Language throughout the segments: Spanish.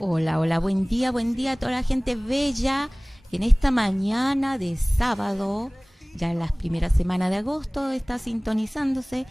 Hola, hola, buen día, buen día a toda la gente bella. En esta mañana de sábado, ya en las primeras semanas de agosto, está sintonizándose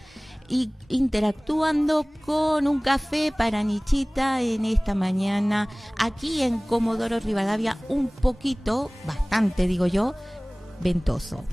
y interactuando con un café para Nichita en esta mañana aquí en Comodoro Rivadavia, un poquito, bastante digo yo, ventoso.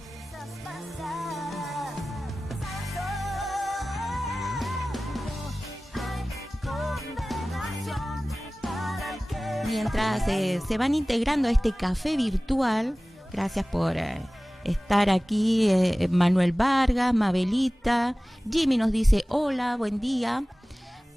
Mientras eh, se van integrando a este café virtual, gracias por eh, estar aquí, eh, Manuel Vargas, Mabelita, Jimmy nos dice hola, buen día.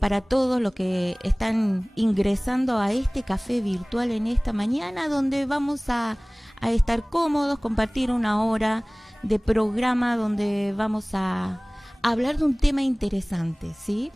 Para todos los que están ingresando a este café virtual en esta mañana, donde vamos a, a estar cómodos, compartir una hora de programa donde vamos a hablar de un tema interesante, ¿sí?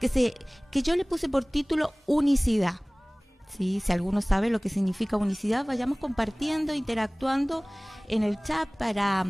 Que, se, que yo le puse por título unicidad. ¿Sí? Si alguno sabe lo que significa unicidad, vayamos compartiendo, interactuando en el chat para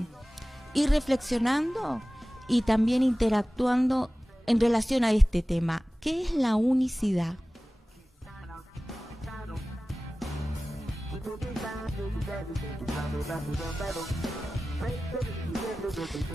ir reflexionando y también interactuando en relación a este tema. ¿Qué es la unicidad?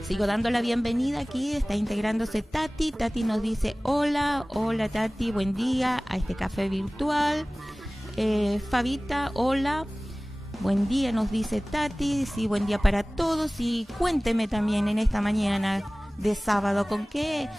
Sigo dando la bienvenida aquí, está integrándose Tati. Tati nos dice hola, hola Tati, buen día a este café virtual. Eh, Fabita, hola, buen día, nos dice Tati. Sí, buen día para todos y cuénteme también en esta mañana de sábado con qué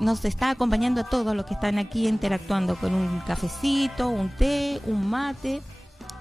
nos está acompañando a todos los que están aquí interactuando con un cafecito, un té, un mate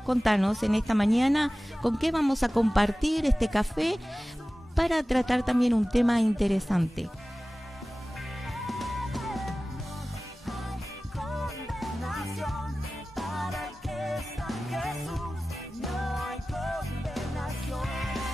contanos en esta mañana con qué vamos a compartir este café para tratar también un tema interesante.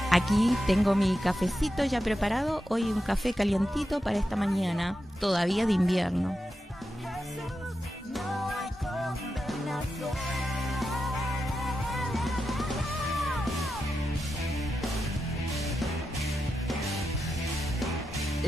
Aquí tengo mi cafecito ya preparado, hoy un café calientito para esta mañana, todavía de invierno.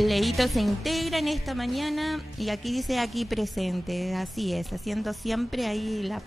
Leito se integra en esta mañana y aquí dice aquí presente, así es, haciendo siempre ahí la,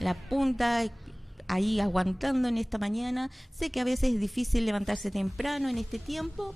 la punta, ahí aguantando en esta mañana. Sé que a veces es difícil levantarse temprano en este tiempo,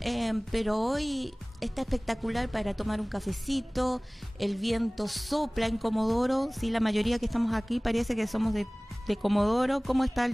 eh, pero hoy está espectacular para tomar un cafecito, el viento sopla en Comodoro, sí, la mayoría que estamos aquí parece que somos de, de Comodoro, ¿cómo está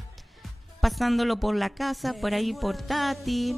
pasándolo por la casa, por ahí por Tati?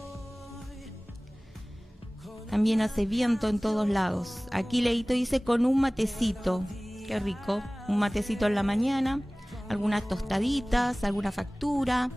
También hace viento en todos lados. Aquí Leito dice con un matecito. Qué rico. Un matecito en la mañana. Algunas tostaditas, alguna factura.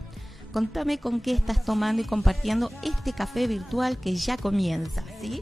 Contame con qué estás tomando y compartiendo este café virtual que ya comienza, ¿sí?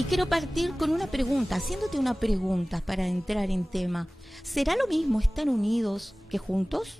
Y quiero partir con una pregunta, haciéndote una pregunta para entrar en tema. ¿Será lo mismo estar unidos que juntos?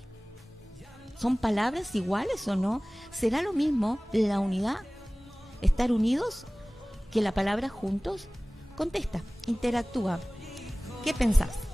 ¿Son palabras iguales o no? ¿Será lo mismo la unidad, estar unidos, que la palabra juntos? Contesta, interactúa. ¿Qué pensás?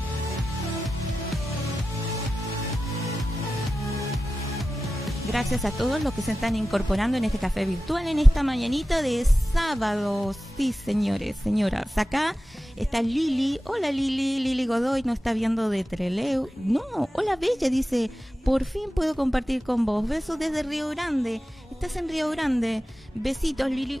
A todos los que se están incorporando en este café virtual en esta mañanita de sábado. Sí, señores, señoras. Acá está Lili. Hola Lili. Lili Godoy nos está viendo de Treleu. No, hola Bella. Dice, por fin puedo compartir con vos. Besos desde Río Grande. Estás en Río Grande. Besitos Lili.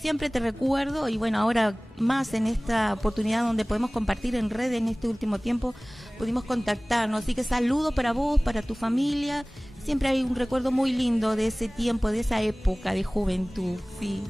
Siempre te recuerdo y bueno, ahora más en esta oportunidad donde podemos compartir en red en este último tiempo, pudimos contactarnos. Así que saludo para vos, para tu familia siempre hay un recuerdo muy lindo de ese tiempo, de esa época de juventud, sí.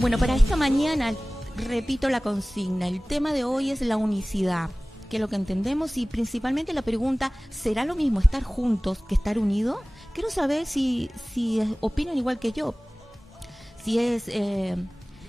Bueno, para esta mañana repito la consigna. El tema de hoy es la unicidad. qué es lo que entendemos y principalmente la pregunta, ¿será lo mismo estar juntos que estar unidos? Quiero saber si, si opinan igual que yo, si es eh,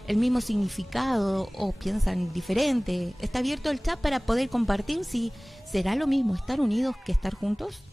el mismo significado o piensan diferente. Está abierto el chat para poder compartir si será lo mismo estar unidos que estar juntos.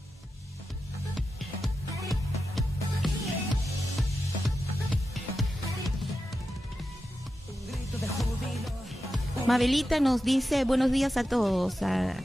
Mabelita nos dice buenos días a todos.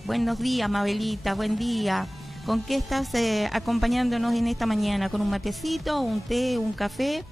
Buenos días, Mabelita, buen día. ¿Con qué estás eh, acompañándonos en esta mañana? ¿Con un matecito, un té, un café?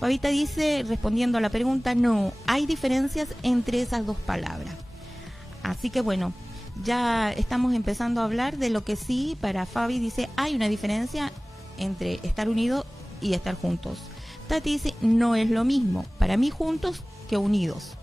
Fabita dice, respondiendo a la pregunta, no, hay diferencias entre esas dos palabras. Así que bueno, ya estamos empezando a hablar de lo que sí, para Fabi dice, hay una diferencia entre estar unidos y estar juntos. Tati dice, no es lo mismo, para mí juntos que unidos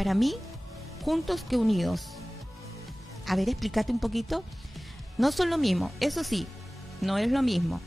para mí, juntos que unidos. A ver, explícate un poquito. No son lo mismo, eso sí, no es lo mismo.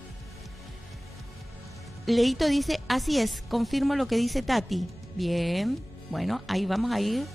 Leito dice, así es, confirmo lo que dice Tati. Bien, bueno, ahí vamos a ir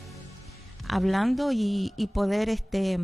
hablando y, poder este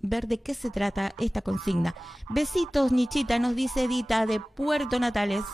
ver de qué se trata esta consigna. Besitos, Nichita, nos dice Edita de Puerto Natales.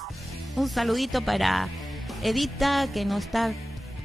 Un saludito para Edita que nos está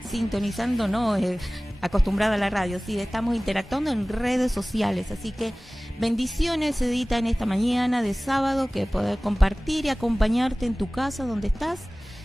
sintonizando, no, eh, acostumbrada a la radio, sí, estamos interactuando en redes sociales, así que bendiciones Edita en esta mañana de sábado que poder compartir y acompañarte en tu casa donde estás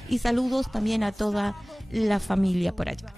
y saludos también a toda la familia por allá.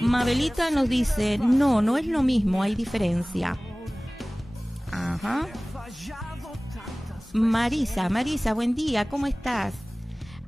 Mabelita nos dice, no, no es lo mismo, hay diferencia. Ajá. Marisa, Marisa, buen día, ¿cómo estás?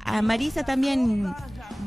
a Marisa también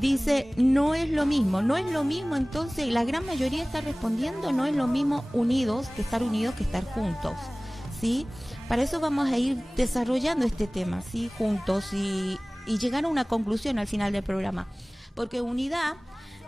dice, no es lo mismo, no es lo mismo, entonces la gran mayoría está respondiendo, no es lo mismo unidos que estar unidos que estar juntos, ¿sí? Para eso vamos a ir desarrollando este tema, ¿sí? Juntos y, llegar a una conclusión al final del programa. Porque unidad,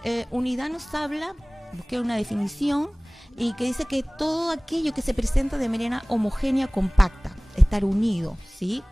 eh, unidad nos habla, busqué una definición, y que dice que todo aquello que se presenta de manera homogénea, compacta, estar unido, ¿sí?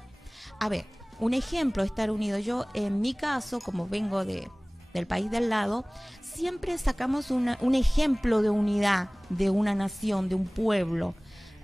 A ver, un ejemplo, estar unido. Yo, en mi caso, como vengo de, del país del lado, siempre sacamos un ejemplo de unidad de una nación, de un pueblo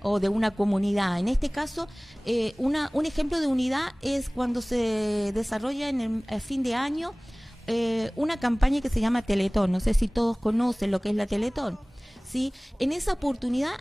o de una comunidad. En este caso, eh, una, un ejemplo de unidad es cuando se desarrolla en el, fin de año eh, una campaña que se llama Teletón. No sé si todos conocen lo que es la Teletón. ¿sí? En esa oportunidad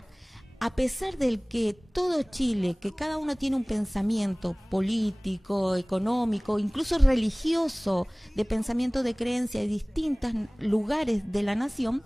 a pesar del que todo Chile, que cada uno tiene un pensamiento político, económico, incluso religioso, de pensamiento de creencia en distintos lugares de la nación,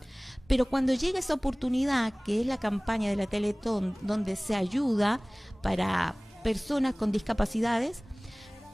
pero cuando llega esa oportunidad, que es la campaña de la Teletón, donde se ayuda para personas con discapacidades,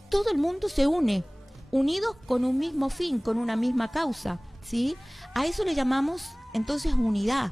todo el mundo se une, unidos con un mismo fin, con una misma causa, ¿sí? A eso le llamamos entonces unidad.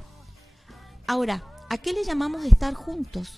Ahora, ¿A qué le llamamos estar juntos?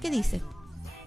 ¿Qué dice?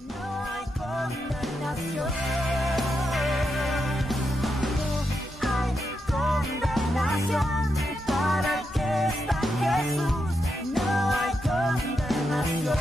No hay condenación. No hay condenación para que está Jesús. No hay condenación.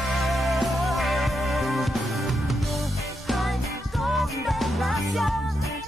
No hay condenación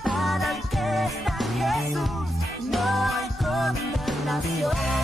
para que está Jesús. No hay condenación.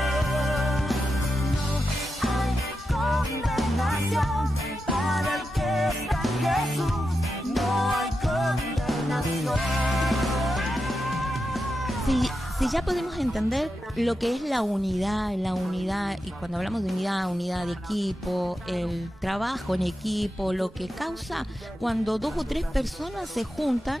Si, ya podemos entender lo que es la unidad, la unidad, y cuando hablamos de unidad, unidad de equipo, el trabajo en equipo, lo que causa cuando dos o tres personas se juntan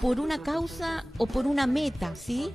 por una causa o por una meta, ¿sí?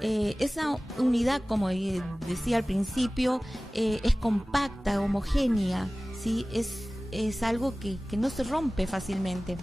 Eh, esa unidad, como decía al principio, eh, es compacta, homogénea, ¿sí? Es, es algo que, que no se rompe fácilmente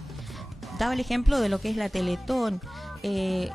daba el ejemplo de lo que es la Teletón. Eh,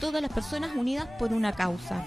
todas las personas unidas por una causa.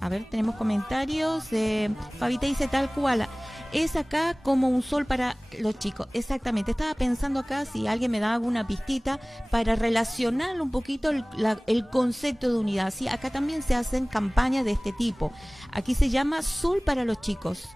A ver, tenemos comentarios. Eh, Fabita dice tal cual. Es acá como un sol para los chicos. Exactamente. Estaba pensando acá si alguien me da alguna pistita para relacionar un poquito el, el concepto de unidad. Sí, acá también se hacen campañas de este tipo. Aquí se llama sol para los chicos.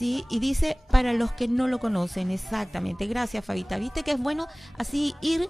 ¿Sí? Y dice para los que no lo conocen, exactamente. Gracias, Fabita. Viste que es bueno así ir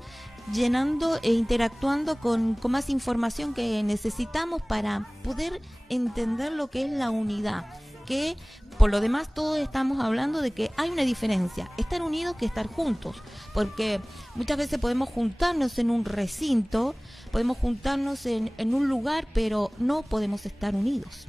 llenando e interactuando con, con más información que necesitamos para poder entender lo que es la unidad que por lo demás todos estamos hablando de que hay una diferencia, estar unidos que estar juntos, porque muchas veces podemos juntarnos en un recinto, podemos juntarnos en, en un lugar, pero no podemos estar unidos.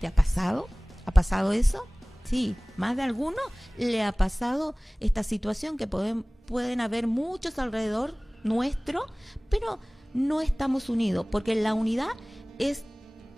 ¿Te ha pasado? ¿Ha pasado eso? Sí, más de alguno le ha pasado esta situación que pueden, haber muchos alrededor nuestro, pero no estamos unidos, porque la unidad es,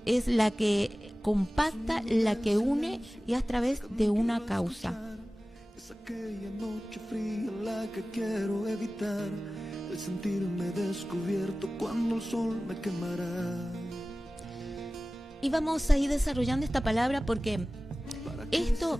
es la que compacta, la que une y a través de una causa. Es aquella noche fría la que quiero evitar, el sentirme descubierto cuando el sol me quemará. Y vamos a ir desarrollando esta palabra porque esto,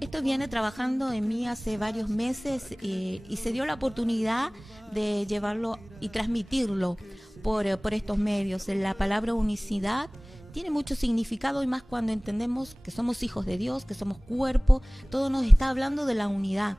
esto viene trabajando en mí hace varios meses y se dio la oportunidad de llevarlo y transmitirlo por, eh, por estos medios. La palabra unicidad tiene mucho significado y más cuando entendemos que somos hijos de Dios, que somos cuerpo, todo nos está hablando de la unidad.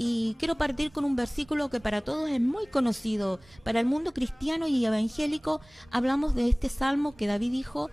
Y quiero partir con un versículo que para todos es muy conocido. Para el mundo cristiano y evangélico hablamos de este salmo que David dijo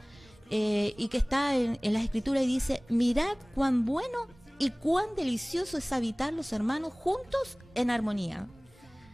eh, y que está en, en la escritura y dice, mirad cuán bueno y cuán delicioso es habitar los hermanos juntos en armonía.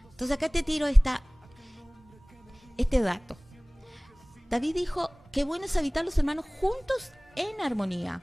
Entonces acá te tiro esta, este dato. David dijo, qué bueno es habitar los hermanos juntos en armonía.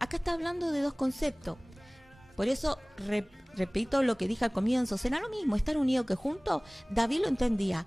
Acá está hablando de dos conceptos. Por eso re- repito lo que dije al comienzo, será lo mismo estar unidos que juntos. David lo entendía.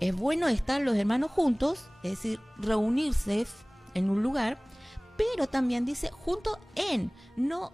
Es bueno estar los hermanos juntos, es decir, reunirse en un lugar, pero también dice juntos en, no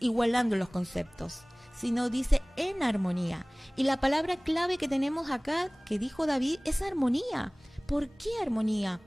igualando los conceptos, sino dice en armonía. Y la palabra clave que tenemos acá, que dijo David, es armonía. ¿Por qué armonía?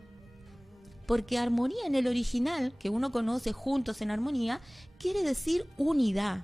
Porque armonía en el original, que uno conoce juntos en armonía, quiere decir unidad.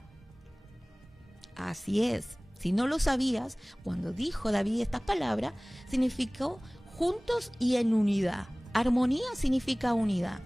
Así es. Si no lo sabías, cuando dijo David estas palabras, significó juntos y en unidad. Armonía significa unidad.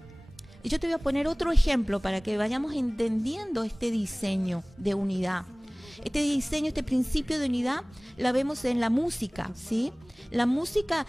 Y yo te voy a poner otro ejemplo para que vayamos entendiendo este diseño de unidad. Este diseño, este principio de unidad, la vemos en la música, ¿sí? La música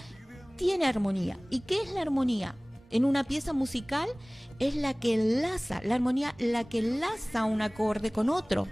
tiene armonía. ¿Y qué es la armonía? En una pieza musical es la que enlaza, la armonía, la que enlaza un acorde con otro.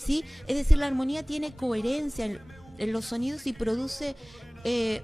¿Sí? Es decir, la armonía tiene coherencia en, los sonidos y produce, eh,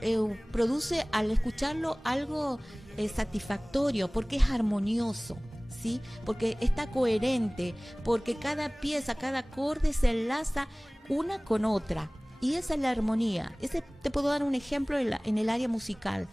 eh, produce al escucharlo algo eh, satisfactorio, porque es armonioso. ¿Sí? Porque está coherente, porque cada pieza, cada acorde se enlaza una con otra. Y esa es la armonía. Ese, te puedo dar un ejemplo en, la- en el área musical.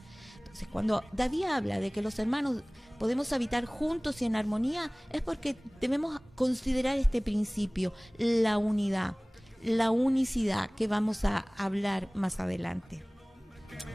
Entonces, cuando David habla de que los hermanos podemos habitar juntos y en armonía, es porque debemos considerar este principio, la unidad, la unicidad que vamos a hablar más adelante.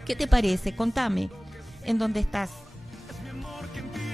¿Qué te parece? Contame en dónde estás. Es que en que.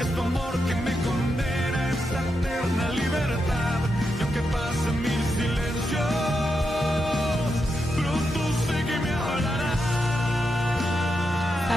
Es tu amor que me condena a esa eterna libertad. Aunque pasen mis silencios,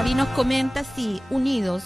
Javi nos comenta, sí, unidos.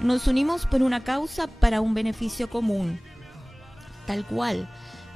Nos unimos por una causa para un beneficio común. Tal cual.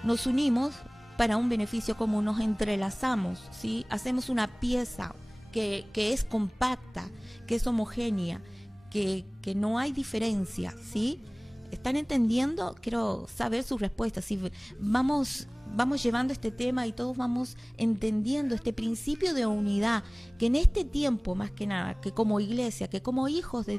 Nos unimos para un beneficio común, nos entrelazamos, ¿sí? Hacemos una pieza que, que es compacta, que es homogénea, que, que no hay diferencia, ¿sí? ¿Están entendiendo? Quiero saber su respuesta. Si vamos, vamos llevando este tema y todos vamos entendiendo este principio de unidad, que en este tiempo, más que nada, que como iglesia, que como hijos de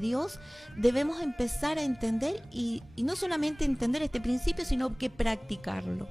Dios, debemos empezar a entender y, no solamente entender este principio, sino que practicarlo,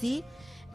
¿sí?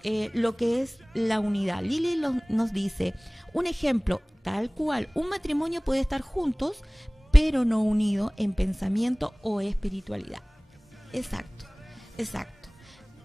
Eh, lo que es la unidad. Lili nos dice, un ejemplo, tal cual, un matrimonio puede estar juntos, pero no unido en pensamiento o espiritualidad. Exacto, exacto.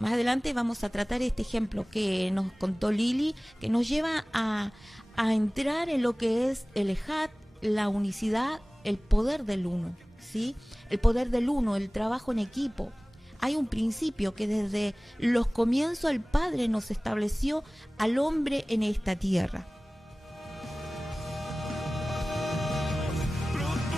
Más adelante vamos a tratar este ejemplo que nos contó Lili, que nos lleva a, a entrar en lo que es el ejat, la unicidad, el poder del uno, ¿sí? El poder del uno, el trabajo en equipo. Hay un principio que desde los comienzos el Padre nos estableció al hombre en esta tierra.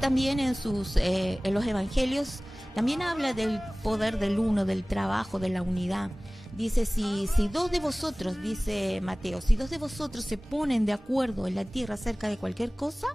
También en sus eh, en los evangelios también habla del poder del uno, del trabajo, de la unidad. Dice, si, si dos de vosotros, dice Mateo, si dos de vosotros se ponen de acuerdo en la tierra acerca de cualquier cosa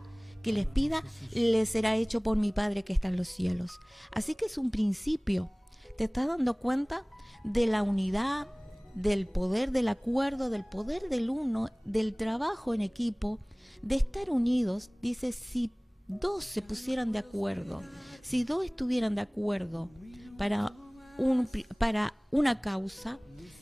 que les pida, les será hecho por mi Padre que está en los cielos. Así que es un principio. ¿Te estás dando cuenta de la unidad, del poder del acuerdo, del poder del uno, del trabajo en equipo, de estar unidos? Dice, si dos se pusieran de acuerdo, si dos estuvieran de acuerdo para, un, para una causa,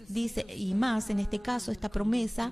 dice, y más en este caso, esta promesa,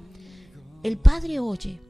el Padre oye.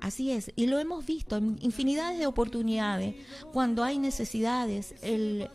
Así es, y lo hemos visto en infinidades de oportunidades, cuando hay necesidades, el,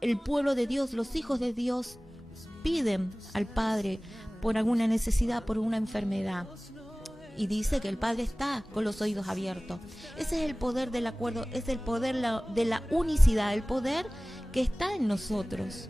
el pueblo de Dios, los hijos de Dios piden al Padre por alguna necesidad, por una enfermedad y dice que el Padre está con los oídos abiertos. Ese es el poder del acuerdo, es el poder de la unicidad, el poder que está en nosotros.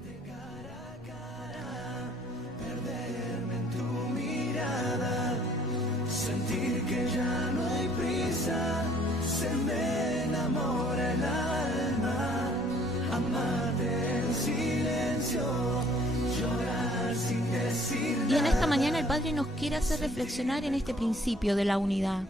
Y en esta mañana el Padre nos quiere hacer reflexionar en este principio de la unidad.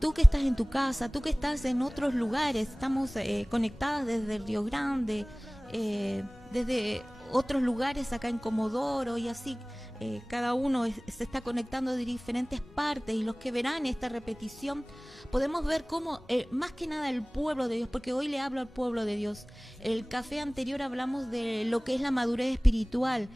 Tú que estás en tu casa, tú que estás en otros lugares, estamos eh, conectadas desde el Río Grande, eh, desde otros lugares acá en Comodoro y así, eh, cada uno se está conectando de diferentes partes y los que verán esta repetición podemos ver cómo, más que nada el pueblo de Dios, porque hoy le hablo al pueblo de Dios. El café anterior hablamos de lo que es la madurez espiritual.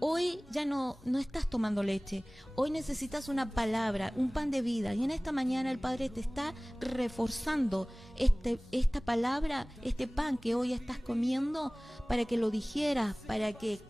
Hoy ya no, no estás tomando leche, hoy necesitas una palabra, un pan de vida. Y en esta mañana el Padre te está reforzando este, esta palabra, este pan que hoy estás comiendo para que lo digieras, para que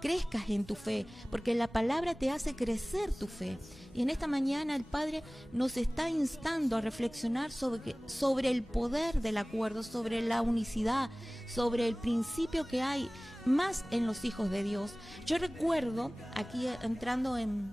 crezcas en tu fe, porque la palabra te hace crecer tu fe. Y en esta mañana el Padre nos está instando a reflexionar sobre, sobre el poder del acuerdo, sobre la unicidad, sobre el principio que hay más en los hijos de Dios. Yo recuerdo, aquí entrando en,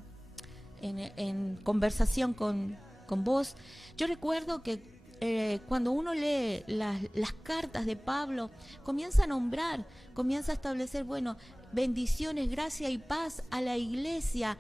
en, conversación con, con, vos, yo recuerdo que eh, cuando uno lee las, las cartas de Pablo, comienza a nombrar, comienza a establecer, bueno, bendiciones, gracia y paz a la iglesia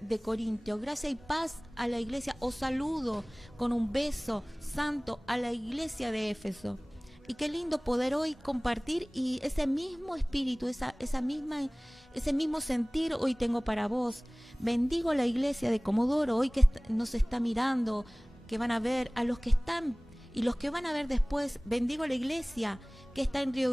de Corintio. Gracia y paz a la iglesia. O saludo con un beso santo a la iglesia de Éfeso. Y qué lindo poder hoy compartir y ese mismo espíritu, esa, esa misma, ese mismo sentir hoy tengo para vos. Bendigo la iglesia de Comodoro, hoy que nos está mirando, que van a ver, a los que están y los que van a ver después. Bendigo la iglesia que está en Río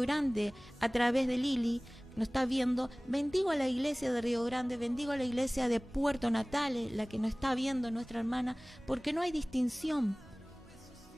Grande a través de Lili, nos está viendo. Bendigo a la iglesia de Río Grande, bendigo a la iglesia de Puerto Natales, la que nos está viendo, nuestra hermana, porque no hay distinción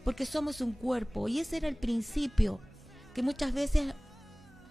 porque somos un cuerpo. Y ese era el principio, que muchas veces,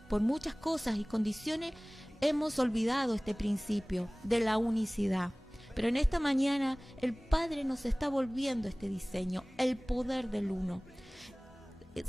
por muchas cosas y condiciones, hemos olvidado este principio de la unicidad. Pero en esta mañana el Padre nos está volviendo este diseño, el poder del uno.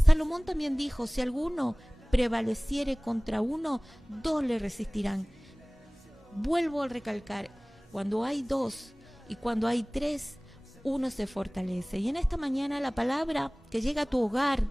Salomón también dijo, si alguno prevaleciere contra uno, dos le resistirán. Vuelvo a recalcar, cuando hay dos y cuando hay tres, uno se fortalece. Y en esta mañana la palabra que llega a tu hogar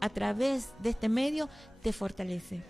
a través de este medio te fortalece.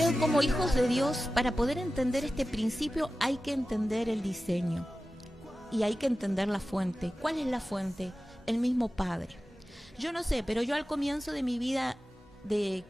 Creo como hijos de Dios, para poder entender este principio hay que entender el diseño y hay que entender la fuente. ¿Cuál es la fuente? El mismo Padre. Yo no sé, pero yo al comienzo de mi vida de,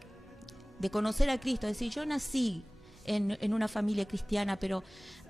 conocer a Cristo, es decir, yo nací en, en, una familia cristiana, pero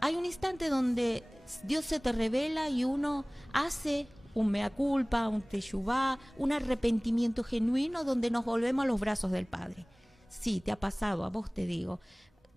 hay un instante donde Dios se te revela y uno hace un mea culpa, un teshuvá, un arrepentimiento genuino donde nos volvemos a los brazos del Padre. Sí, te ha pasado, a vos te digo,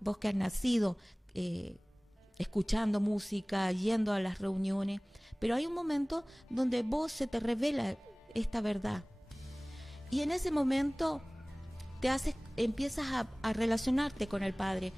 vos que has nacido eh, escuchando música, yendo a las reuniones, pero hay un momento donde vos se te revela esta verdad. Y en ese momento te haces, empiezas a, relacionarte con el Padre.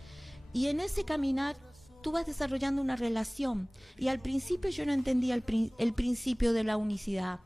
Y en ese caminar tú vas desarrollando una relación. Y al principio yo no entendía el, el principio de la unicidad.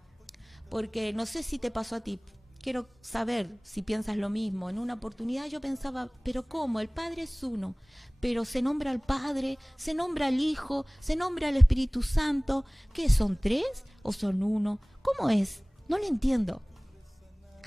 porque no sé si te pasó a ti. Quiero saber si piensas lo mismo. En una oportunidad yo pensaba, pero ¿cómo? El Padre es uno, pero se nombra al Padre, se nombra al Hijo, se nombra al Espíritu Santo. ¿Qué son tres o son uno? ¿Cómo es? No lo entiendo.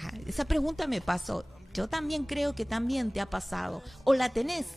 Ah, esa pregunta me pasó. Yo también creo que también te ha pasado. O la tenés.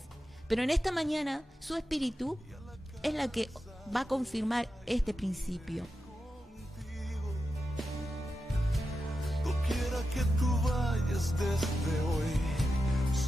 Pero en esta mañana su espíritu es la que va a confirmar este principio.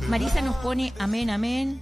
Marisa nos pone amén, amén.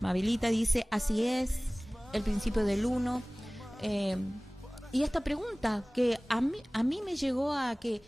Mabilita dice, así es, el principio del uno. Eh, y esta pregunta que a mí, a mí me llegó a que,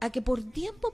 a que por tiempo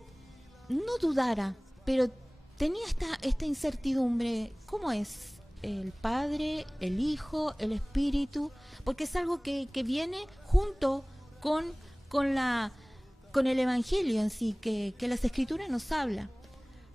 no dudara, pero tenía esta, esta incertidumbre, ¿cómo es? El Padre, el Hijo, el Espíritu, porque es algo que, que viene junto con, con, la, con el Evangelio en sí, que, que las Escrituras nos habla.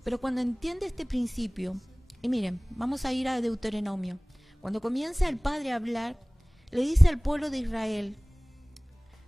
Pero cuando entiende este principio, y miren, vamos a ir a Deuteronomio, cuando comienza el Padre a hablar, le dice al pueblo de Israel,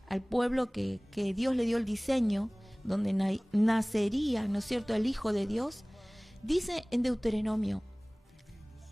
al pueblo que, que Dios le dio el diseño, donde nacería, ¿no es cierto?, el Hijo de Dios, dice en Deuteronomio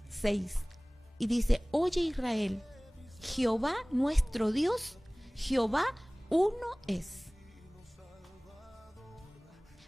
6, y dice, oye Israel, Jehová nuestro Dios, Jehová uno es.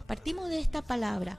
Partimos de esta palabra.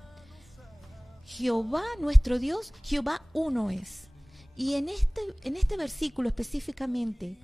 Jehová nuestro Dios, Jehová uno es. Y en este, en este versículo específicamente,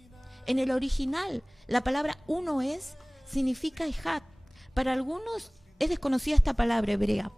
en el original, la palabra uno es significa Ejat, para algunos es desconocida esta palabra hebrea.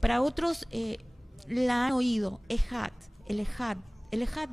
Para otros eh, la han oído, ejat, el ejat. El ejat,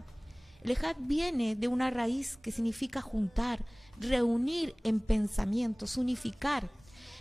el ejat viene de una raíz que significa juntar, reunir en pensamientos, unificar.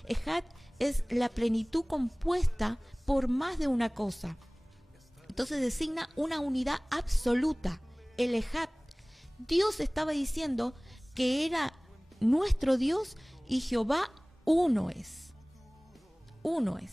Ejat es la plenitud compuesta por más de una cosa. Entonces designa una unidad absoluta, el. Dios estaba diciendo que era nuestro Dios y Jehová uno es. Uno es.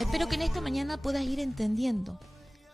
Espero que en esta mañana puedas ir entendiendo.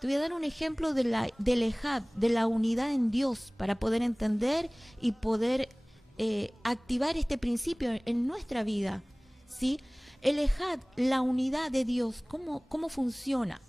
Te voy a dar un ejemplo de la, del ejad, de la unidad en Dios, para poder entender y poder eh, activar este principio en nuestra vida. ¿sí? El ejad, la unidad de Dios, ¿cómo, cómo funciona?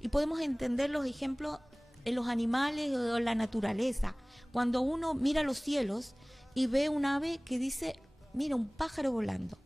Y podemos entender los ejemplos en los animales o la naturaleza. Cuando uno mira los cielos y ve un ave que dice, mira, un pájaro volando.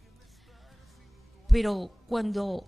Pero cuando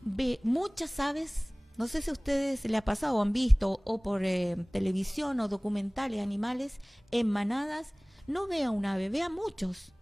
ve muchas aves, no sé si a ustedes le ha pasado o han visto o por eh, televisión o documentales animales en manadas, no ve a un ave, ve a muchos.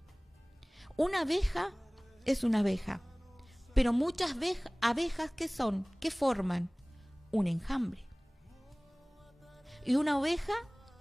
Una abeja es una abeja, pero muchas abejas que son, que forman un enjambre. Y una oveja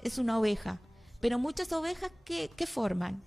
es una oveja, pero muchas ovejas que, forman.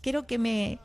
Quiero que me,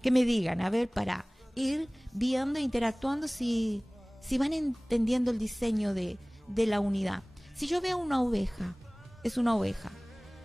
que me digan, a ver, para ir viendo, interactuando, si, si van entendiendo el diseño de, de la unidad. Si yo veo una oveja, es una oveja.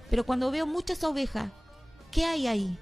Pero cuando veo muchas ovejas, ¿qué hay ahí?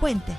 Cuente.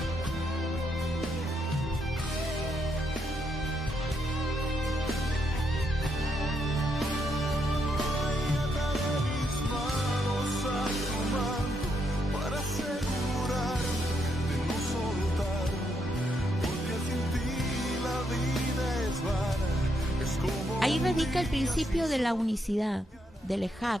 De la unicidad, del Ejad,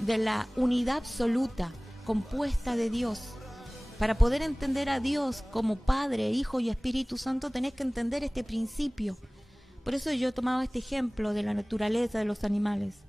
de la unidad absoluta compuesta de Dios. Para poder entender a Dios como Padre, Hijo y Espíritu Santo, tenés que entender este principio. Por eso yo he tomado este ejemplo de la naturaleza de los animales.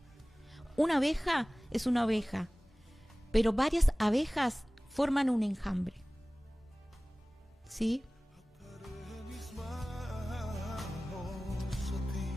Una abeja es una abeja, pero varias abejas forman un enjambre. ¿Sí?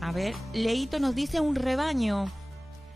A ver, Leito nos dice un rebaño.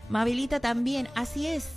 Mabilita también, así es.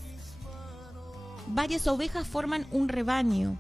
Varias ovejas forman un rebaño.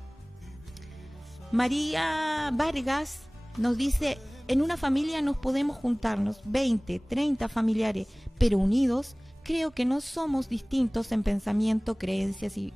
María Vargas nos dice, en una familia nos podemos juntarnos 20, 30 familiares, pero unidos creo que no somos distintos en pensamiento, creencias y,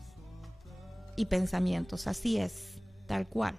y pensamientos. Así es, tal cual.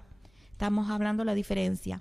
Estamos hablando la diferencia.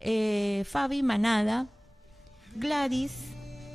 Eh, Fabi Manada, Gladys,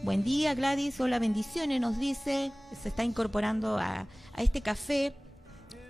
buen día Gladys, hola bendiciones, nos dice, se está incorporando a, a este café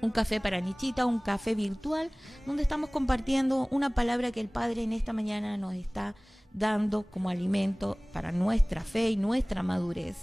un café para Nichita, un café virtual, donde estamos compartiendo una palabra que el Padre en esta mañana nos está dando como alimento para nuestra fe y nuestra madurez.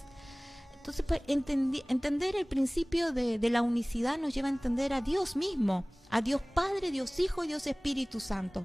Entonces, pues, entender el principio de, la unicidad nos lleva a entender a Dios mismo, a Dios Padre, Dios Hijo y Dios Espíritu Santo.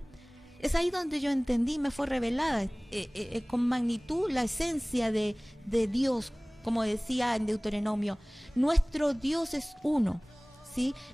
Es ahí donde yo entendí, me fue revelada eh, eh, eh, con magnitud la esencia de, de Dios, como decía en Deuteronomio. Nuestro Dios es uno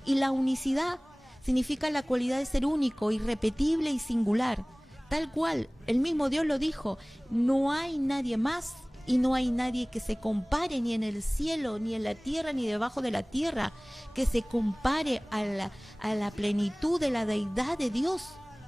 y la unicidad significa la cualidad de ser único, irrepetible y singular. Tal cual, el mismo Dios lo dijo, no hay nadie más y no hay nadie que se compare ni en el cielo, ni en la tierra, ni debajo de la tierra, que se compare a la, a la plenitud de la deidad de Dios.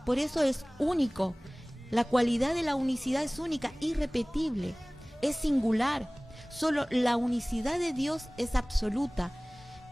Por eso es único. La cualidad de la unicidad es única, irrepetible, es singular. Solo la unicidad de Dios es absoluta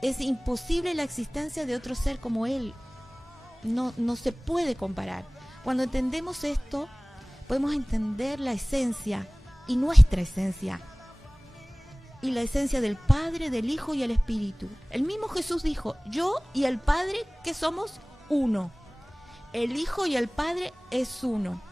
es imposible la existencia de otro ser como Él. No, no se puede comparar. Cuando entendemos esto, podemos entender la esencia y nuestra esencia. Y la esencia del Padre, del Hijo y el Espíritu. El mismo Jesús dijo, yo y el Padre que somos uno. El Hijo y el Padre es uno.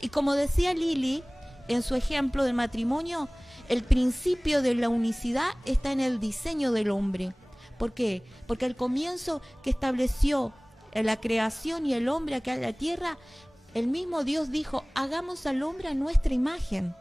Y como decía Lili en su ejemplo del matrimonio, el principio de la unicidad está en el diseño del hombre. ¿Por qué? Porque el comienzo que estableció la creación y el hombre acá en la tierra, el mismo Dios dijo, hagamos al hombre a nuestra imagen.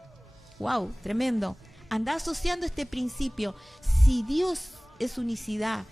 ¡Wow! Tremendo. Anda asociando este principio. Si Dios es unicidad,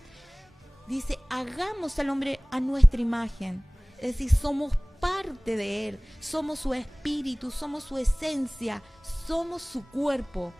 dice, hagamos al hombre a nuestra imagen. Es decir, somos parte de Él, somos su espíritu, somos su esencia, somos su cuerpo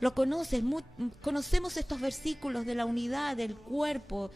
lo conoces, conocemos estos versículos de la unidad del cuerpo.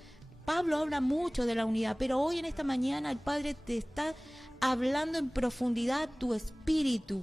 Pablo habla mucho de la unidad, pero hoy en esta mañana el Padre te está hablando en profundidad tu espíritu.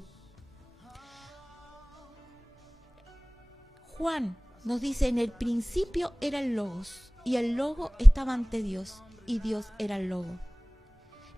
Juan nos dice, en el principio era el logos, y el logo estaba ante Dios, y Dios era el logo.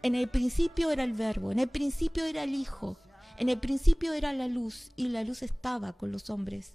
En el principio era el verbo, en el principio era el Hijo, en el principio era la luz, y la luz estaba con los hombres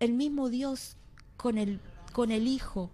el mismo Dios con el, con el Hijo.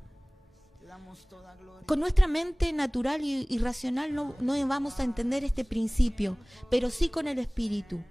Con nuestra mente natural y, racional no, no vamos a entender este principio, pero sí con el Espíritu.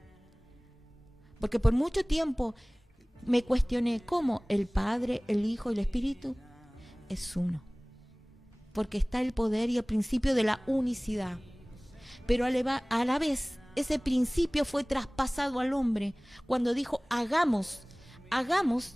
Porque por mucho tiempo me cuestioné cómo el Padre, el Hijo y el Espíritu es uno. Porque está el poder y el principio de la unicidad. Pero a la vez ese principio fue traspasado al hombre cuando dijo hagamos hagamos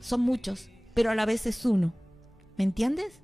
son muchos, pero a la vez es uno. ¿Me entiendes?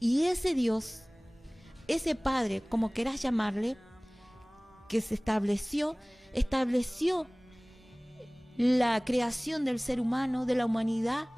Y ese Dios, ese Padre, como quieras llamarle, que se estableció, estableció la creación del ser humano, de la humanidad,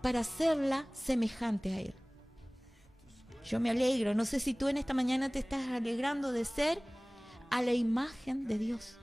para hacerla semejante a Él. Yo me alegro, no sé si tú en esta mañana te estás alegrando de ser a la imagen de Dios.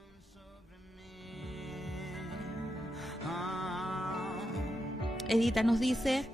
Edita nos dice,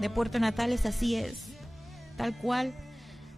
de Puerto Natales, así es, tal cual.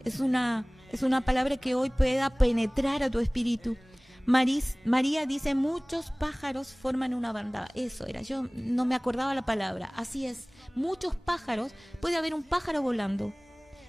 Es una, es una palabra que hoy pueda penetrar a tu espíritu. María dice, muchos pájaros forman una bandada. Eso era, yo no me acordaba la palabra. Así es, muchos pájaros, puede haber un pájaro volando.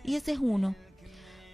Y ese es uno.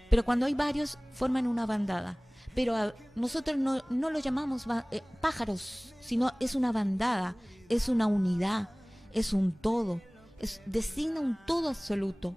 Pero cuando hay varios, forman una bandada. Pero nosotros no, no lo llamamos eh, pájaros, sino es una bandada, es una unidad es un todo, es, designa un todo absoluto.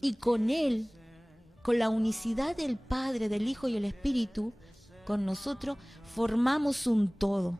Y con Él, con la unicidad del Padre, del Hijo y el Espíritu, con nosotros formamos un todo.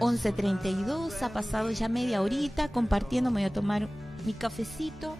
11.32, ha pasado ya media horita compartiendo, me voy a tomar mi cafecito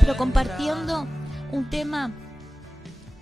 pero compartiendo un tema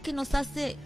que nos hace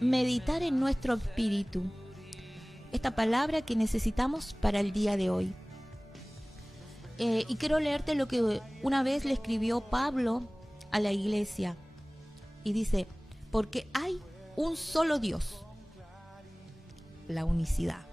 meditar en nuestro espíritu. Esta palabra que necesitamos para el día de hoy. Eh, y quiero leerte lo que una vez le escribió Pablo a la iglesia. Y dice, porque hay un solo Dios, la unicidad.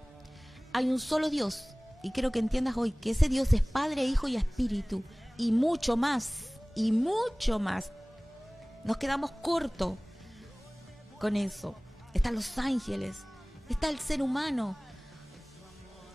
Hay un solo Dios. Y quiero que entiendas hoy que ese Dios es Padre, Hijo y Espíritu. Y mucho más, y mucho más. Nos quedamos cortos con eso. Están los ángeles, está el ser humano.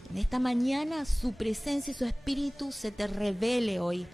En esta mañana su presencia y su espíritu se te revele hoy.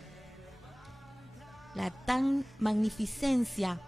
La tan magnificencia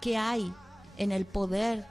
que hay en el poder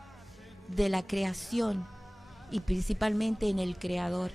de la creación y principalmente en el creador.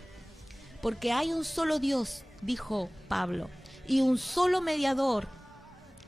Porque hay un solo Dios, dijo Pablo, y un solo mediador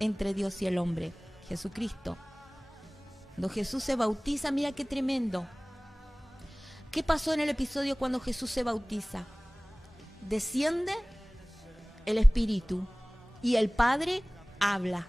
entre Dios y el hombre, Jesucristo. Cuando Jesús se bautiza, mira qué tremendo. ¿Qué pasó en el episodio cuando Jesús se bautiza? Desciende el Espíritu y el Padre habla.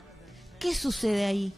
¿Qué sucede ahí?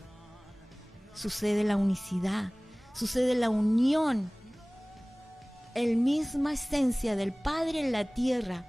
Sucede la unicidad, sucede la unión, el misma esencia del Padre en la tierra.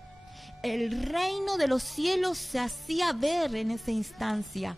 El reino de los cielos se hacía ver en esa instancia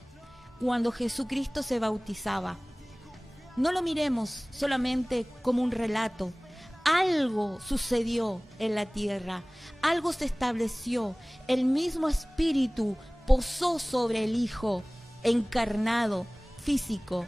cuando Jesucristo se bautizaba. No lo miremos solamente como un relato. Algo sucedió en la tierra, algo se estableció. El mismo Espíritu posó sobre el Hijo encarnado, físico.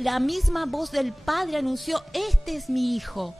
La misma voz del Padre anunció, este es mi Hijo.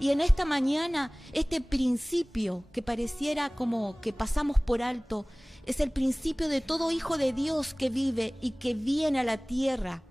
Y en esta mañana, este principio que pareciera como que pasamos por alto, es el principio de todo hijo de Dios que vive y que viene a la tierra.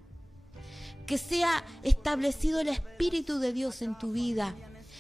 Que sea establecido el Espíritu de Dios en tu vida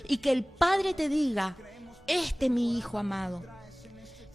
y que el Padre te diga, este es mi Hijo amado,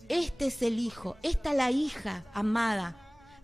este es el Hijo, esta es la hija amada,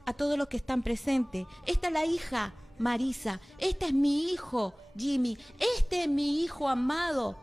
a todos los que están presentes, esta es la hija Marisa, este es mi hijo Jimmy, este es mi hijo amado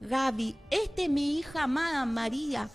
Gaby, este es mi hija amada María.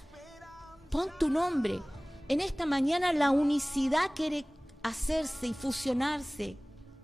Pon tu nombre. En esta mañana la unicidad quiere hacerse y fusionarse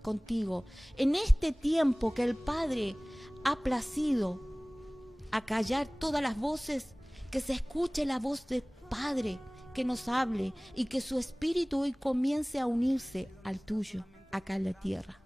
contigo. En este tiempo que el Padre ha placido a callar todas las voces, que se escuche la voz del Padre que nos hable y que su espíritu hoy comience a unirse al tuyo acá en la tierra.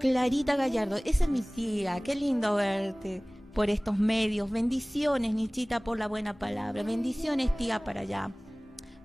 Clarita Gallardo, esa es mi tía, qué lindo verte por estos medios. Bendiciones, Nichita, por la buena palabra. Bendiciones, tía, para allá.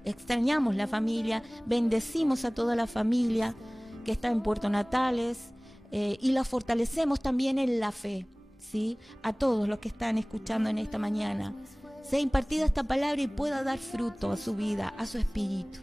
Extrañamos la familia, bendecimos a toda la familia que está en Puerto Natales eh, y la fortalecemos también en la fe, ¿sí? A todos los que están escuchando en esta mañana. Sea impartida esta palabra y pueda dar fruto a su vida, a su espíritu.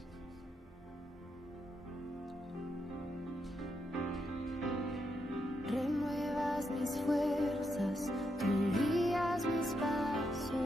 Renuevas mis fuerzas mis pasos.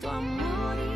Tu amor inagotable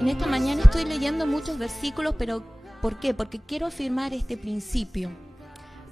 En esta mañana estoy leyendo muchos versículos, pero ¿por qué? Porque quiero afirmar este principio.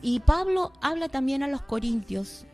Y Pablo habla también a los corintios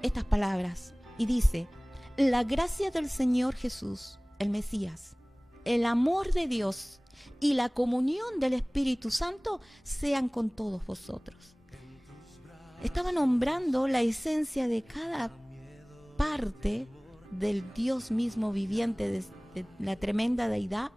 estas palabras y dice, la gracia del Señor Jesús, el Mesías, el amor de Dios y la comunión del Espíritu Santo sean con todos vosotros. Estaba nombrando la esencia de cada parte del Dios mismo viviente, la tremenda deidad,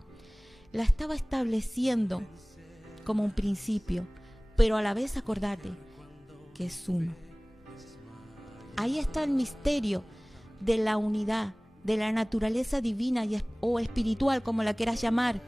la estaba estableciendo como un principio, pero a la vez acordate que es uno. Ahí está el misterio de la unidad, de la naturaleza divina o espiritual, como la quieras llamar,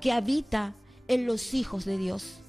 que habita en los hijos de Dios.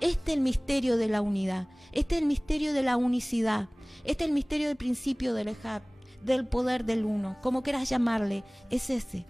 Este es el misterio de la unidad, este es el misterio de la unicidad, este es el misterio del principio del Ejab, del poder del uno, como quieras llamarle, es ese.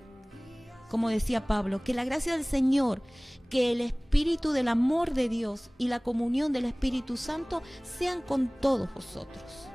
Como decía Pablo, que la gracia del Señor, que el espíritu del amor de Dios y la comunión del Espíritu Santo sean con todos vosotros.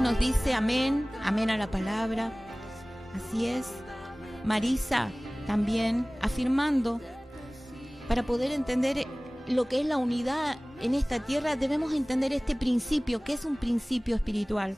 Nos dice amén, amén a la palabra. Así es. Marisa también afirmando, para poder entender lo que es la unidad en esta tierra, debemos entender este principio, que es un principio espiritual.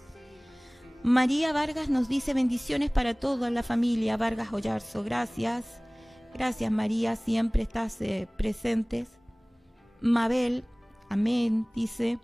María Vargas nos dice bendiciones para toda la familia Vargas Ollarzo. Gracias. Gracias María, siempre estás eh, presentes. Mabel, amén, dice.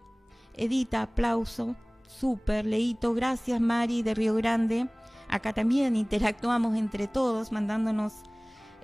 Edita, aplauso. Súper, Leito, gracias Mari de Río Grande. Acá también interactuamos entre todos, mandándonos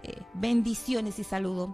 eh, bendiciones y saludos.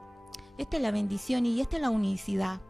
Esta es la bendición y esta es la unicidad.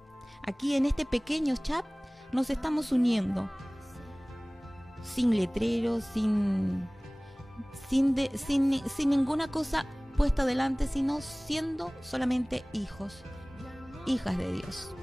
Aquí en este pequeño chat nos estamos uniendo. Sin letreros, sin, sin, de- sin, sin ninguna cosa puesta adelante, sino siendo solamente hijos, hijas de Dios.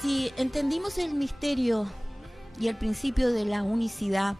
Si entendimos el misterio y el principio de la unicidad,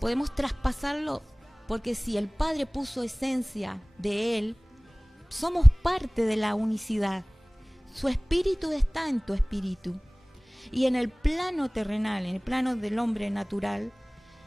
podemos traspasarlo porque si el Padre puso esencia de Él, somos parte de la unicidad. Su espíritu está en tu espíritu. Y en el plano terrenal, en el plano del hombre natural,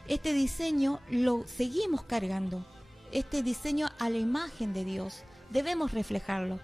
este diseño lo seguimos cargando. Este diseño a la imagen de Dios. Debemos reflejarlo.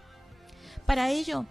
Para ello,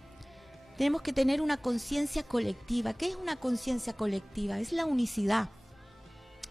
tenemos que tener una conciencia colectiva. ¿Qué es una conciencia colectiva? Es la unicidad.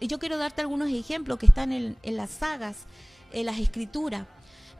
Y yo quiero darte algunos ejemplos que están en, las sagas, en las escrituras.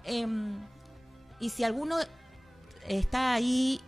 Em, y si alguno está ahí,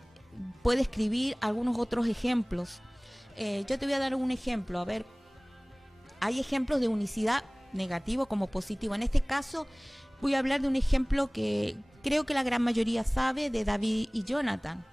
puede escribir algunos otros ejemplos. Eh, yo te voy a dar un ejemplo. A ver, hay ejemplos de unicidad negativo como positivo. En este caso, voy a hablar de un ejemplo que creo que la gran mayoría sabe de David y Jonathan.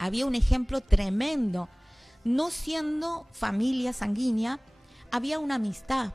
Había un ejemplo tremendo. No siendo familia sanguínea, había una amistad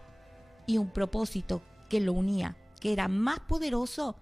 y un propósito que lo unía, que era más poderoso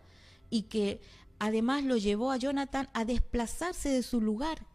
y que además lo llevó a Jonathan a desplazarse de su lugar.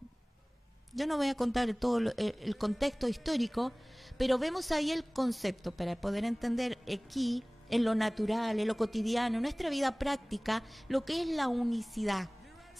Yo no voy a contar todo lo- el, el contexto histórico, pero vemos ahí el concepto para poder entender aquí, en lo natural, en lo cotidiano, en nuestra vida práctica, lo que es la unicidad.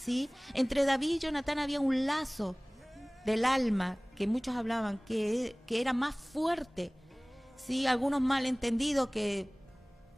¿Sí? Entre David y Jonathan había un lazo del alma que muchos hablaban que, que era más fuerte. ¿sí? Algunos malentendidos que,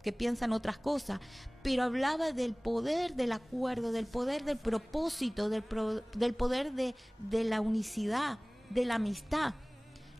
que piensan otras cosas, pero hablaba del poder del acuerdo, del poder del propósito, del, pro- del poder de, de la unicidad, de la amistad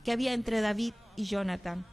que había entre David y Jonathan.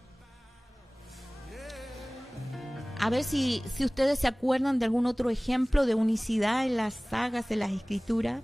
A ver si, si ustedes se acuerdan de algún otro ejemplo de unicidad en las sagas, en las escrituras.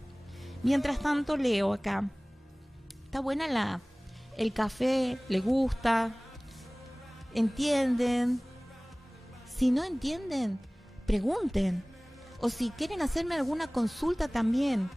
Mientras tanto leo acá. Está buena la el café, le gusta, entienden. Si no entienden, pregunten. O si quieren hacerme alguna consulta también.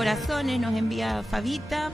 Corazones nos envía Fabita.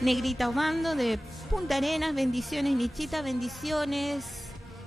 Negrita Obando de Punta Arenas. Bendiciones, Nichita. Bendiciones.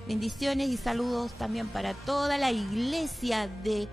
Bendiciones y saludos también para toda la iglesia de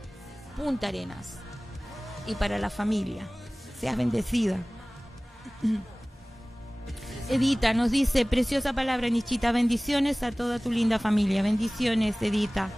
Punta Arenas. Y para la familia. Seas bendecida. Edita nos dice, preciosa palabra, Nichita. Bendiciones a toda tu linda familia. Bendiciones, Edita.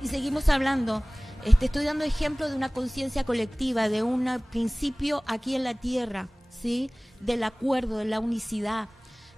Y seguimos hablando. Este, estoy dando ejemplo de una conciencia colectiva, de un principio aquí en la tierra, ¿sí? Del acuerdo, de la unicidad.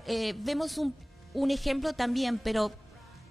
Eh, vemos un, un ejemplo también, pero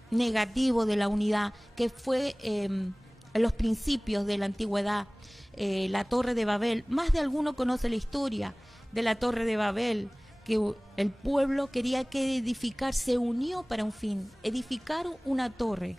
negativo de la unidad, que fue en los principios de la antigüedad, eh, la Torre de Babel. Más de alguno conoce la historia de la Torre de Babel, que el pueblo quería que edificar, se unió para un fin, edificar una torre.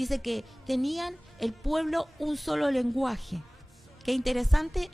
Dice que tenían el pueblo un solo lenguaje. Qué interesante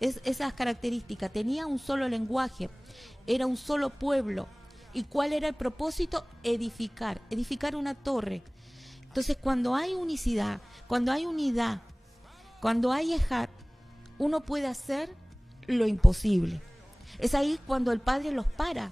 es esas características. Tenía un solo lenguaje, era un solo pueblo. ¿Y cuál era el propósito? Edificar, edificar una torre. Entonces, cuando hay unicidad, cuando hay unidad, cuando hay ejat, uno puede hacer lo imposible. Es ahí cuando el Padre los para.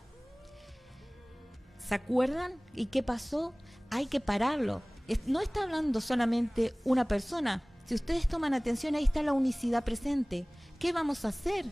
¿Se acuerdan? ¿Y qué pasó? Hay que pararlo. No está hablando solamente una persona. Si ustedes toman atención, ahí está la unicidad presente. ¿Qué vamos a hacer?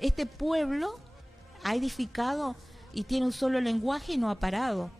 Este pueblo ha edificado y tiene un solo lenguaje y no ha parado.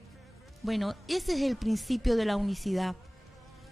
Bueno, ese es el principio de la unicidad,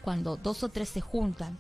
cuando dos o tres se juntan.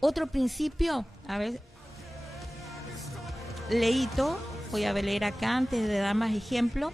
Otro principio, a ver, leíto, voy a leer acá antes de dar más ejemplo,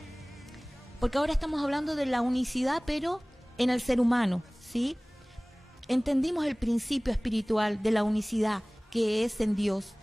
porque ahora estamos hablando de la unicidad, pero en el ser humano, ¿sí? Entendimos el principio espiritual de la unicidad que es en Dios.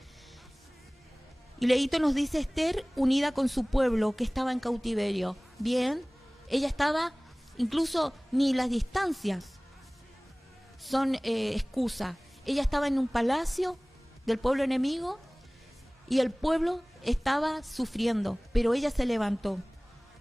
Y Leito nos dice Esther unida con su pueblo que estaba en cautiverio. Bien, ella estaba, incluso ni las distancias son eh, excusa. Ella estaba en un palacio del pueblo enemigo y el pueblo estaba sufriendo, pero ella se levantó.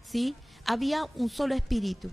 ¿Sí? Había un solo espíritu.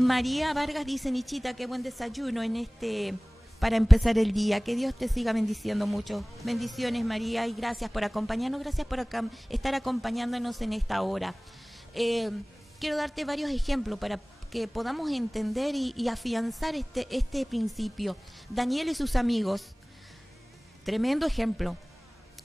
María Vargas dice, Nichita, qué buen desayuno en este para empezar el día. Que Dios te siga bendiciendo mucho. Bendiciones, María, y gracias por acompañarnos, gracias por estar acompañándonos en esta hora. Eh, quiero darte varios ejemplos para que podamos entender y, y afianzar este, este principio. Daniel y sus amigos, tremendo ejemplo,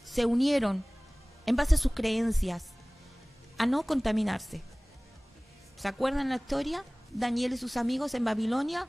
se unieron en base a sus creencias a no contaminarse. ¿Se acuerdan la historia? Daniel y sus amigos en Babilonia.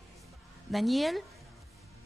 Daniel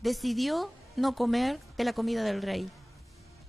decidió no comer de la comida del rey.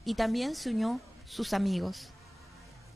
Y también se unió sus amigos.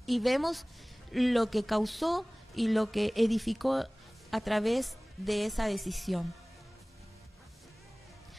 Y vemos lo que causó y lo que edificó a través de esa decisión.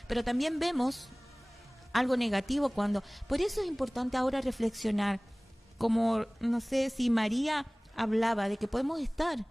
Pero también vemos algo negativo cuando... Por eso es importante ahora reflexionar. Como, no sé si María hablaba de que podemos estar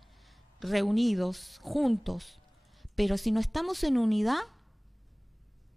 reunidos, juntos, pero si no estamos en unidad,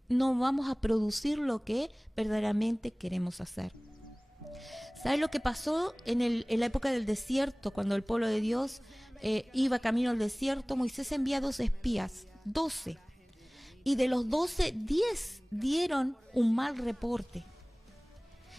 no vamos a producir lo que verdaderamente queremos hacer. ¿Sabes lo que pasó en, el- en la época del desierto, cuando el pueblo de Dios eh, iba camino al desierto? Moisés envía dos espías, doce. Y de los doce, diez dieron un mal reporte.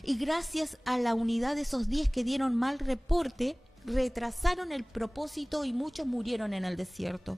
Y gracias a la unidad de esos diez que dieron mal reporte, retrasaron el propósito y muchos murieron en el desierto.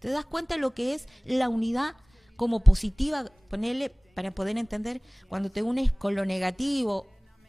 ¿Te das cuenta lo que es la unidad como positiva? Ponerle para poder entender cuando te unes con lo negativo,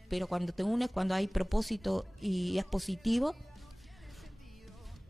pero cuando te unes cuando hay propósito y es positivo.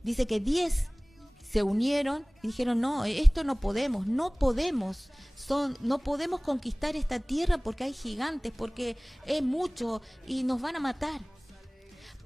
Dice que 10 se unieron y dijeron, no, esto no podemos, no podemos, son, no podemos conquistar esta tierra porque hay gigantes, porque es mucho y nos van a matar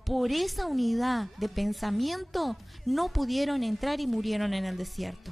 por esa unidad de pensamiento no pudieron entrar y murieron en el desierto.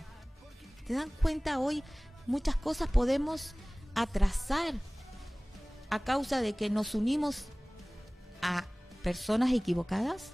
¿Te dan cuenta hoy? Muchas cosas podemos atrasar a causa de que nos unimos a personas equivocadas.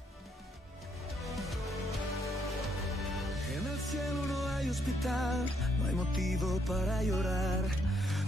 En el cielo no hay hospital, no hay motivo para llorar,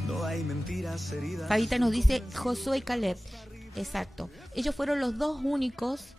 no hay mentiras heridas. Fabita nos dice Josué y Caleb. Exacto. Ellos fueron los dos únicos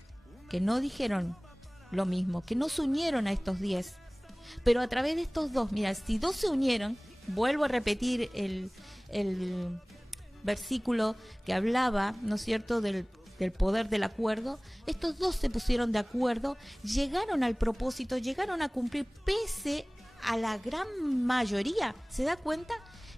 que no dijeron lo mismo, que no se unieron a estos diez. Pero a través de estos dos, mira, si dos se unieron, vuelvo a repetir el, versículo que hablaba, ¿no es cierto?, del poder del acuerdo. Estos dos se pusieron de acuerdo, llegaron al propósito, llegaron a cumplir pese a la gran mayoría. ¿Se da cuenta?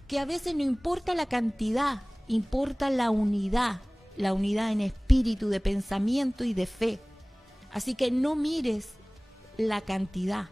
Que a veces no importa la cantidad, importa la unidad, la unidad en espíritu, de pensamiento y de fe. Así que no mires la cantidad,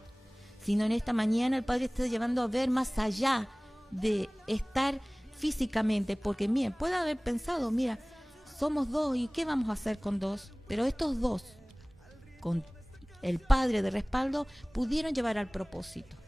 sino en esta mañana el Padre está llevando a ver más allá de estar físicamente, porque miren, puede haber pensado, mira, somos dos y ¿qué vamos a hacer con dos? Pero estos dos, con el Padre de respaldo, pudieron llevar al propósito.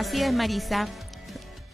Así es, Marisa.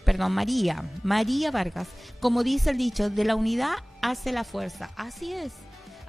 Perdón, María. María Vargas. Como dice el dicho, de la unidad hace la fuerza. Así es.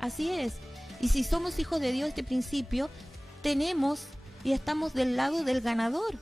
Así es. Y si somos hijos de Dios, este principio, tenemos y estamos del lado del ganador.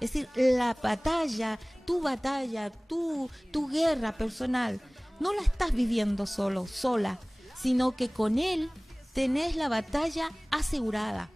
Es decir, la batalla, tu batalla, tu, tu guerra personal, no la estás viviendo solo, sola, sino que con Él tenés la batalla asegurada.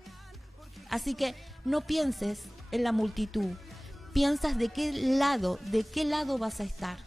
Así que no pienses en la multitud, piensas de qué lado, de qué lado vas a estar.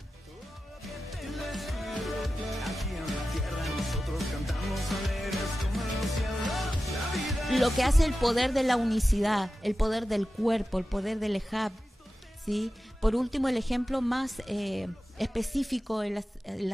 lo que hace el poder de la unicidad, el poder del cuerpo, el poder del ejab. ¿sí? Por último, el ejemplo más eh, específico en las,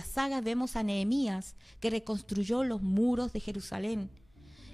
sagas vemos a Nehemías, que reconstruyó los muros de Jerusalén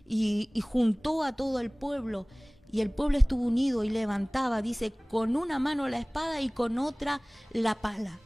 y juntó a todo el pueblo. Y el pueblo estuvo unido y levantaba, dice, con una mano la espada y con otra la pala.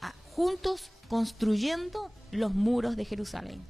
Ah, Juntos construyendo los muros de Jerusalén.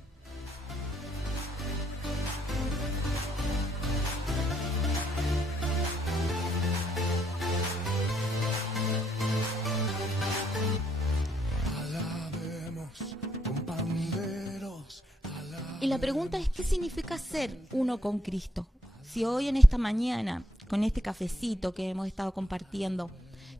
Y la pregunta es, ¿qué significa ser uno con Cristo? Si hoy en esta mañana, con este cafecito que hemos estado compartiendo,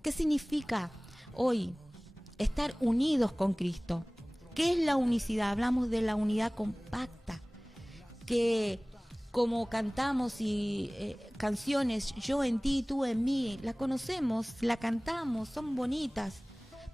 ¿qué significa hoy estar unidos con Cristo? ¿Qué es la unicidad? Hablamos de la unidad compacta, que como cantamos y eh, canciones, yo en ti, tú en mí, la conocemos, la cantamos, son bonitas.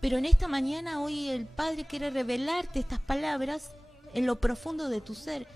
Pero en esta mañana hoy el Padre quiere revelarte estas palabras en lo profundo de tu ser.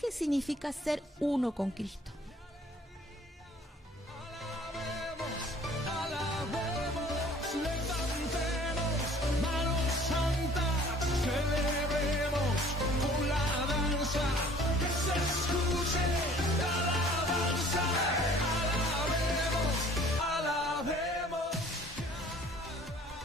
¿Qué significa ser uno con Cristo?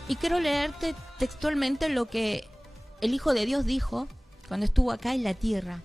Y quiero leerte textualmente lo que el Hijo de Dios dijo cuando estuvo acá en la tierra.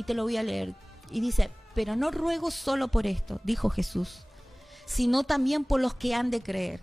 Y te lo voy a leer. Y dice, pero no ruego solo por esto, dijo Jesús, sino también por los que han de creer.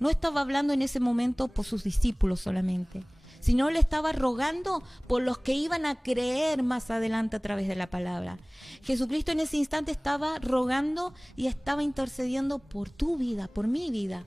No estaba hablando en ese momento por sus discípulos solamente, sino le estaba rogando por los que iban a creer más adelante a través de la palabra. Jesucristo en ese instante estaba rogando y estaba intercediendo por tu vida, por mi vida.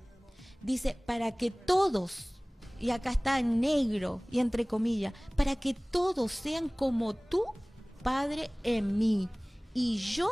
Dice, para que todos, y acá está en negro y entre comillas, para que todos sean como tú, Padre, en mí y yo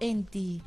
en ti.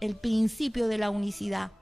El principio de la unicidad.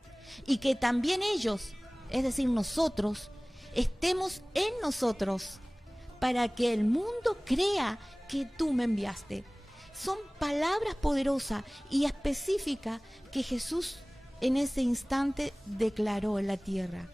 Y que también ellos, es decir, nosotros, estemos en nosotros para que el mundo crea que tú me enviaste. Son palabras poderosas y específicas que Jesús en ese instante declaró en la tierra.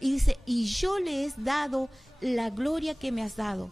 Y dice, y yo le he dado la gloria que me has dado.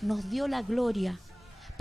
Nos dio la gloria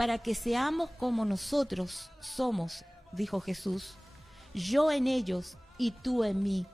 para que seamos como nosotros somos, dijo Jesús. Yo en ellos y tú en mí,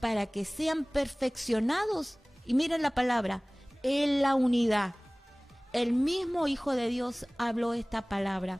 para que sean perfeccionados. Y miren la palabra, en la unidad. El mismo Hijo de Dios habló esta palabra.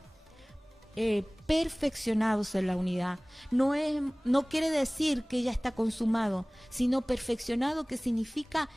eh, perfeccionados en la unidad. No, es, no quiere decir que ya está consumado, sino perfeccionado que significa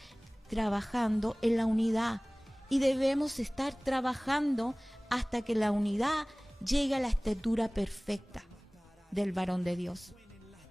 trabajando en la unidad. Y debemos estar trabajando hasta que la unidad llegue a la estatura perfecta del varón de Dios.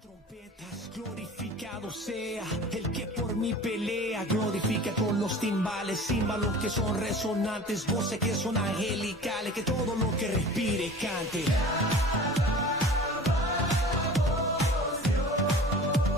trompetas, glorificado sea el que por mí pelea, glorifica con los timbales, címbalos que son resonantes, voces que son angelicales, que todo lo que respire cante.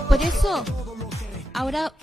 Por eso, ahora,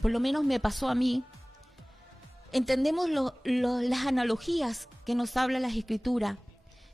por lo menos me pasó a mí, entendemos lo- lo- las analogías que nos habla las escrituras,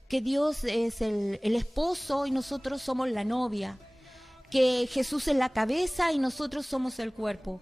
que Dios es el, el esposo y nosotros somos la novia, que Jesús es la cabeza y nosotros somos el cuerpo.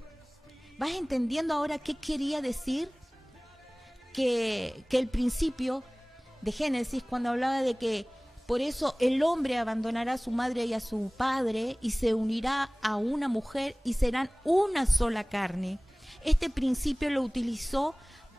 ¿Vas entendiendo ahora qué quería decir? Que, que el principio de Génesis, cuando hablaba de que por eso el hombre abandonará a su madre y a su padre y se unirá a una mujer y serán una sola carne. Este principio lo utilizó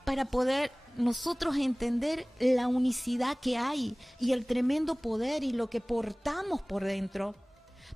para poder nosotros entender la unicidad que hay y el tremendo poder y lo que portamos por dentro.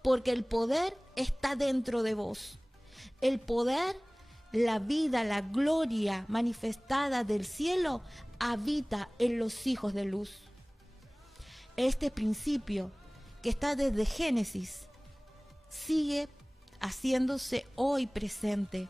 Porque el poder está dentro de vos. El poder, la vida, la gloria manifestada del cielo habita en los hijos de luz este principio que está desde Génesis sigue haciéndose hoy presente.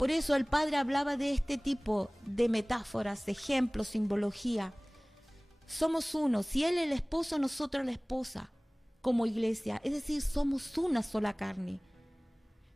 Por eso el Padre hablaba de este tipo de metáforas, ejemplos, simbología. Somos uno, si Él es el esposo, nosotros la esposa, como iglesia. Es decir, somos una sola carne.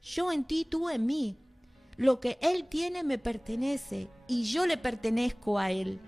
Yo en ti, tú en mí. Lo que Él tiene me pertenece y yo le pertenezco a Él.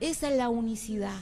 Esa es la unicidad,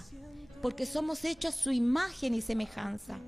porque somos hechos su imagen y semejanza.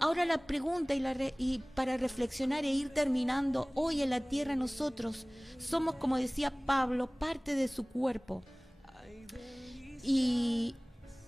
Ahora la pregunta y, para reflexionar e ir terminando, hoy en la tierra nosotros somos, como decía Pablo, parte de su cuerpo. Y,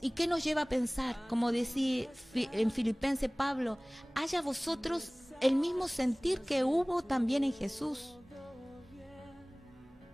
¿Y qué nos lleva a pensar? Como decía en Filipenses Pablo, haya vosotros el mismo sentir que hubo también en Jesús.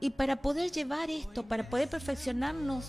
Y para poder llevar esto, para poder perfeccionarnos,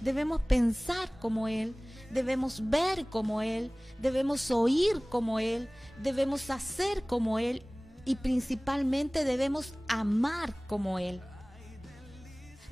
debemos pensar como Él, debemos ver como Él, debemos oír como Él, debemos hacer como Él y principalmente debemos amar como Él.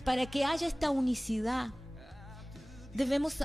Para que haya esta unicidad, debemos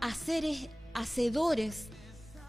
hacer es- hacedores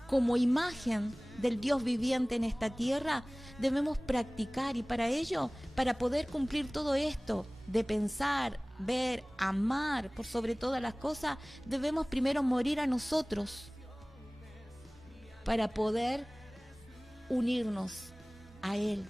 como imagen del Dios viviente en esta tierra, debemos practicar y para ello, para poder cumplir todo esto de pensar, ver, amar por sobre todas las cosas, debemos primero morir a nosotros para poder unirnos a Él,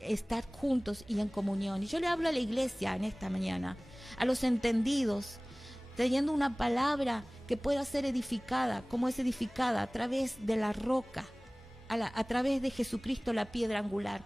estar juntos y en comunión. Y yo le hablo a la iglesia en esta mañana, a los entendidos, trayendo una palabra que pueda ser edificada, como es edificada a través de la roca, a, a través de Jesucristo la piedra angular.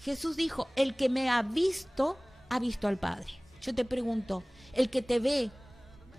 Jesús dijo, el que me ha visto, ha visto al Padre. Yo te pregunto, el que te ve,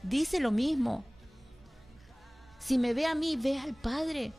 dice lo mismo. Si me ve a mí, ve al Padre.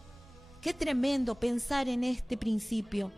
Qué tremendo pensar en este principio.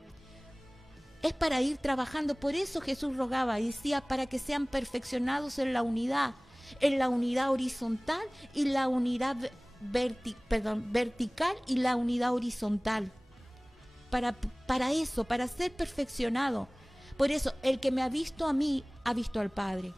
Es para ir trabajando. Por eso Jesús rogaba decía, para que sean perfeccionados en la unidad, en la unidad horizontal y la unidad vertical y la unidad horizontal. Para, para eso, para ser perfeccionado. Por eso, el que me ha visto a mí, ha visto al Padre.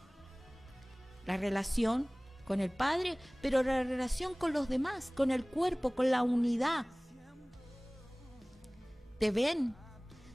La relación con el Padre, pero la relación con los demás, con el cuerpo, con la unidad. ¿Te ven?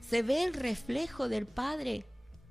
¿Se ve el reflejo del Padre,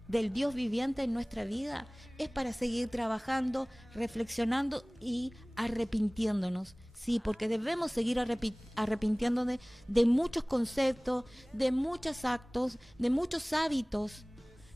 del Dios viviente en nuestra vida? Es para seguir trabajando, reflexionando y arrepintiéndonos. Sí, porque debemos seguir arrepi- arrepintiéndonos de, de muchos conceptos, de muchos actos, de muchos hábitos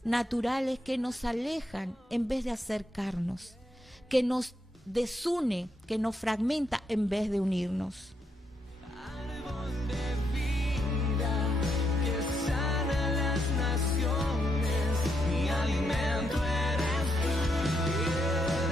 naturales que nos alejan en vez de acercarnos, que nos desune, que nos fragmenta en vez de unirnos.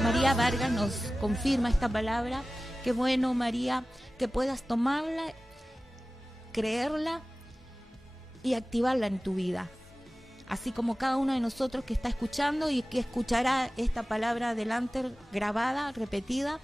María Vargas nos confirma esta palabra. Qué bueno, María, que puedas tomarla, creerla y activarla en tu vida. Así como cada uno de nosotros que está escuchando y que escuchará esta palabra adelante grabada, repetida,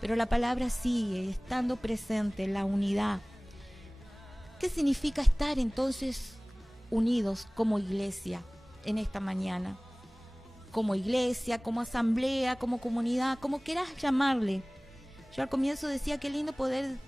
pero la palabra sigue estando presente, la unidad. ¿Qué significa estar entonces unidos como iglesia en esta mañana? como iglesia, como asamblea, como comunidad, como quieras llamarle. Yo al comienzo decía que lindo poder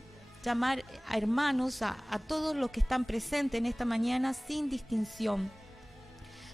llamar a hermanos, a, a todos los que están presentes en esta mañana sin distinción.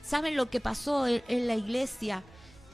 ¿Saben lo que pasó en, la iglesia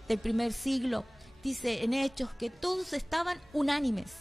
del primer siglo? Dice en Hechos que todos estaban unánimes,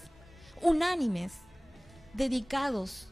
unánimes, dedicados,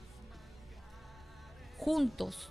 juntos,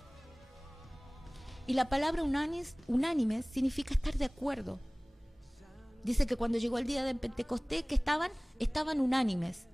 y la palabra unánimes, unánime significa estar de acuerdo. Dice que cuando llegó el día de Pentecostés que estaban, estaban unánimes.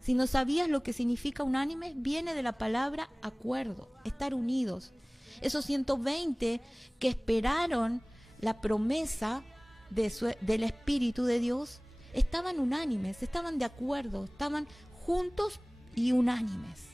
Si no sabías lo que significa unánime, viene de la palabra acuerdo, estar unidos. Esos 120 que esperaron la promesa del Espíritu de Dios, estaban unánimes, estaban de acuerdo, estaban juntos y unánimes.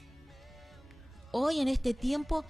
Hoy en este tiempo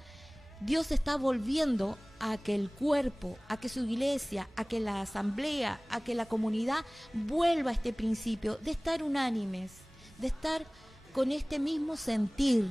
Dios está volviendo a que el cuerpo, a que su iglesia, a que la asamblea, a que la comunidad vuelva a este principio de estar unánimes, de estar con este mismo sentir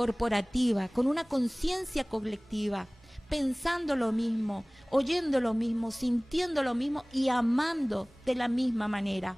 corporativa, con una conciencia colectiva, pensando lo mismo, oyendo lo mismo, sintiendo lo mismo y amando de la misma manera.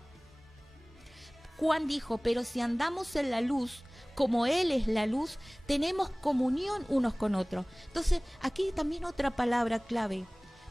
Juan dijo, pero si andamos en la luz, como Él es la luz, tenemos comunión unos con otros. Entonces, aquí también otra palabra clave.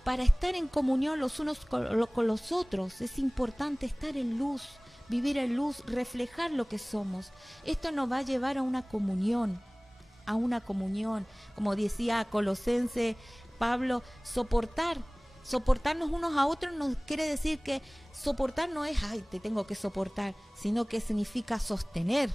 Para estar en comunión los unos con, lo- con los otros, es importante estar en luz, vivir en luz, reflejar lo que somos. Esto nos va a llevar a una comunión, a una comunión. Como decía Colosense Pablo, soportar, Soportarnos unos a otros no quiere decir que soportar no es, ay, te tengo que soportar, sino que significa sostener.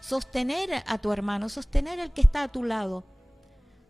Sostener a tu hermano, sostener al que está a tu lado.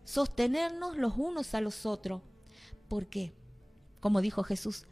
Sostenernos los unos a los otros. ¿Por qué? Como dijo Jesús,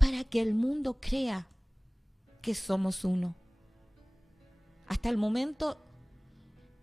para que el mundo crea que somos uno. Hasta el momento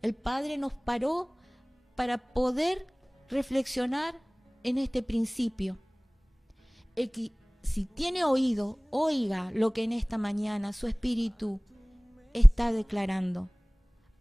el Padre nos paró para poder reflexionar en este principio. El que, si tiene oído, oiga lo que en esta mañana su espíritu está declarando,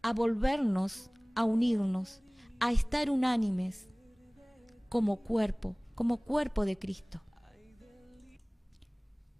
a volvernos, a unirnos, a estar unánimes como cuerpo, como cuerpo de Cristo.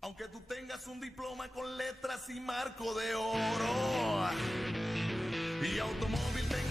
Aunque tú tengas un diploma con letras y marco de oro.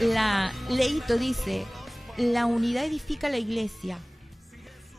La Leito dice, la unidad edifica la iglesia.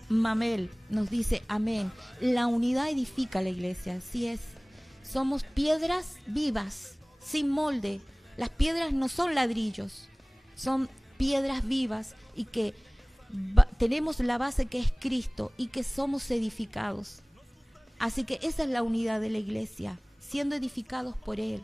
Mamel nos dice, amén. La unidad edifica la iglesia, así es. Somos piedras vivas, sin molde. Las piedras no son ladrillos, son piedras vivas y que tenemos la base que es Cristo y que somos edificados. Así que esa es la unidad de la iglesia, siendo edificados por Él.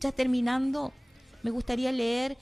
Ya terminando, me gustaría leer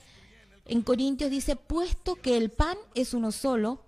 en Corintios dice, puesto que el pan es uno solo,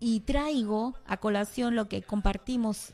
y traigo a colación lo que compartimos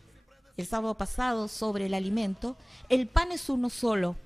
el sábado pasado sobre el alimento, el pan es uno solo.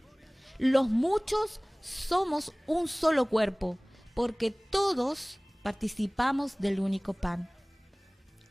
Los muchos somos un solo cuerpo, porque todos participamos del único pan.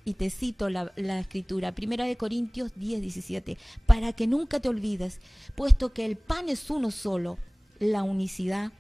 Y te cito la, escritura, primera de Corintios 10, 17, para que nunca te olvides, puesto que el pan es uno solo, la unicidad.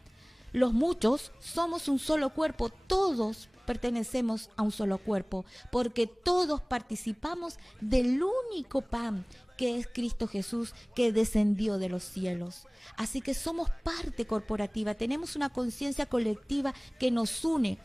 Los muchos somos un solo cuerpo, todos pertenecemos a un solo cuerpo, porque todos participamos del único pan que es Cristo Jesús que descendió de los cielos. Así que somos parte corporativa, tenemos una conciencia colectiva que nos une.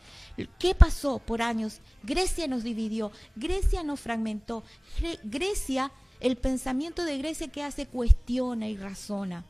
¿Qué pasó por años? Grecia nos dividió, Grecia nos fragmentó, Gre- Grecia, el pensamiento de Grecia que hace cuestiona y razona.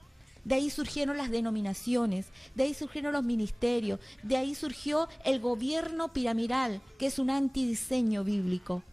De ahí surgieron las denominaciones, de ahí surgieron los ministerios, de ahí surgió el gobierno piramidal, que es un antidiseño bíblico.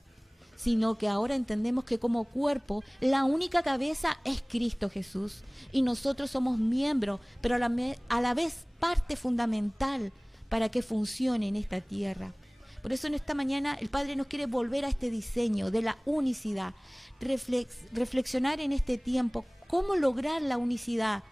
Sino que ahora entendemos que como cuerpo la única cabeza es Cristo Jesús y nosotros somos miembros, pero a la, a la vez parte fundamental para que funcione en esta tierra. Por eso en esta mañana el Padre nos quiere volver a este diseño de la unicidad, reflex- reflexionar en este tiempo cómo lograr la unicidad,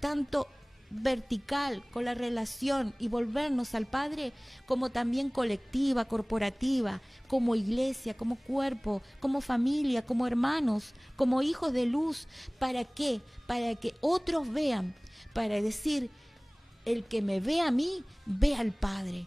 tanto vertical con la relación y volvernos al Padre, como también colectiva, corporativa, como iglesia, como cuerpo, como familia, como hermanos, como hijos de luz. ¿Para qué? Para que otros vean, para decir, el que me ve a mí, ve al Padre.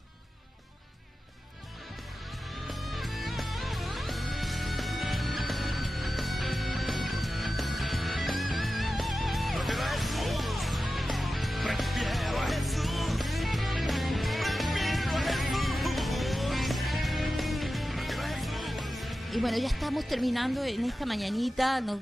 Y bueno, ya estamos terminando en esta mañanita. No,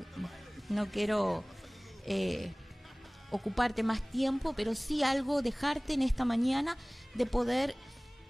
no quiero eh, ocuparte más tiempo, pero sí algo dejarte en esta mañana de poder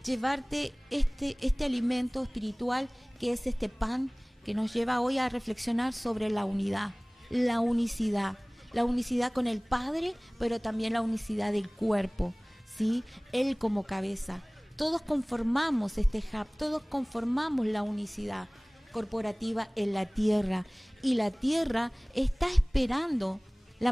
llevarte este, este alimento espiritual que es este pan que nos lleva hoy a reflexionar sobre la unidad, la unicidad, la unicidad con el Padre, pero también la unicidad del cuerpo, ¿sí? Él como cabeza. Todos conformamos este hub, todos conformamos la unicidad corporativa en la tierra y la tierra está esperando la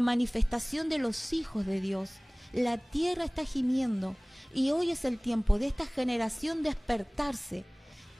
manifestación de los hijos de Dios. La tierra está gimiendo y hoy es el tiempo de esta generación despertarse.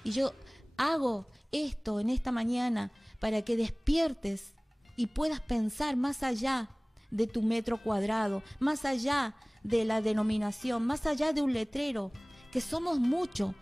Y yo hago esto en esta mañana para que despiertes y puedas pensar más allá de tu metro cuadrado, más allá de la denominación, más allá de un letrero, que somos muchos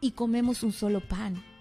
y comemos un solo pan.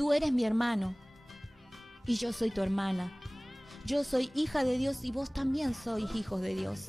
Tú eres mi hermano y yo soy tu hermana. Yo soy hija de Dios y vos también sois hijos de Dios.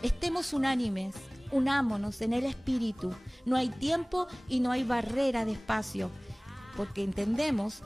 Estemos unánimes, unámonos en el espíritu. No hay tiempo y no hay barrera de espacio, porque entendemos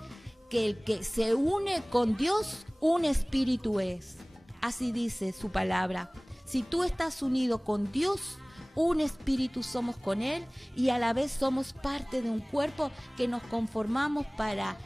que el que se une con Dios, un espíritu es. Así dice su palabra. Si tú estás unido con Dios, un espíritu somos con Él y a la vez somos parte de un cuerpo que nos conformamos para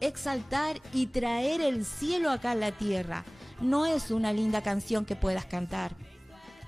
exaltar y traer el cielo acá a la tierra. No es una linda canción que puedas cantar,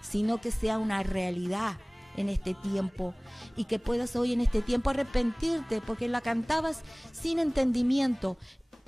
sino que sea una realidad en este tiempo y que puedas hoy en este tiempo arrepentirte porque la cantabas sin entendimiento,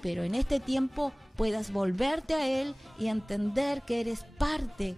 pero en este tiempo puedas volverte a Él y entender que eres parte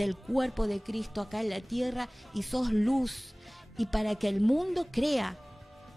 del cuerpo de Cristo acá en la tierra y sos luz y para que el mundo crea.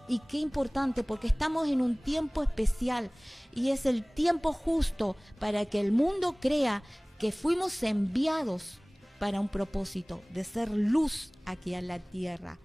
Y qué importante, porque estamos en un tiempo especial y es el tiempo justo para que el mundo crea que fuimos enviados para un propósito de ser luz aquí en la tierra.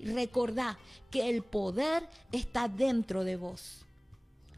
Recordá que el poder está dentro de vos.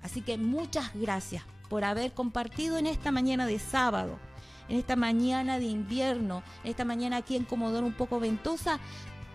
Así que muchas gracias por haber compartido en esta mañana de sábado, en esta mañana de invierno, en esta mañana aquí en Comodoro un poco ventosa,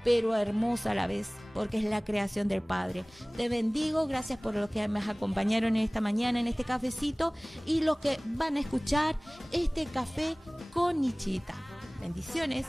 pero hermosa a la vez, porque es la creación del Padre. Te bendigo, gracias por los que me acompañaron en esta mañana, en este cafecito, y los que van a escuchar este café con Nichita. Bendiciones.